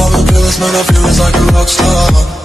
all the this, man, I feel like a rock star.